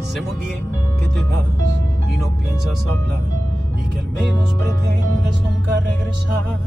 Sé muy bien que te vas y no piensas hablar y que al menos pretendes nunca regresar.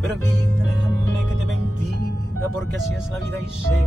Pero vida, déjame que te bendiga porque así es la vida y sé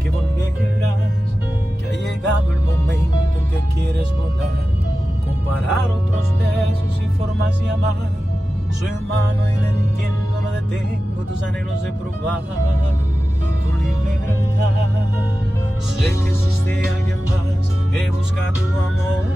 que volverás, que ha llegado el momento en que quieres volar, comparar otros besos y formas de amar. Soy humano y no entiendo, no detengo tus anhelos de probar que busca tu amor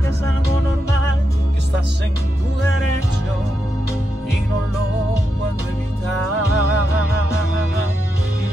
que es algo normal, que estás en tu derecho y no lo puedo evitar.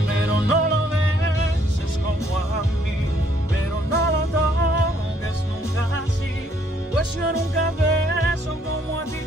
Pero no lo beses como a mí, pero no lo toques nunca así, pues yo nunca beso como a ti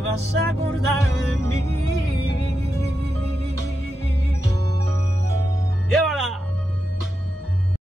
vas a acordar de mí.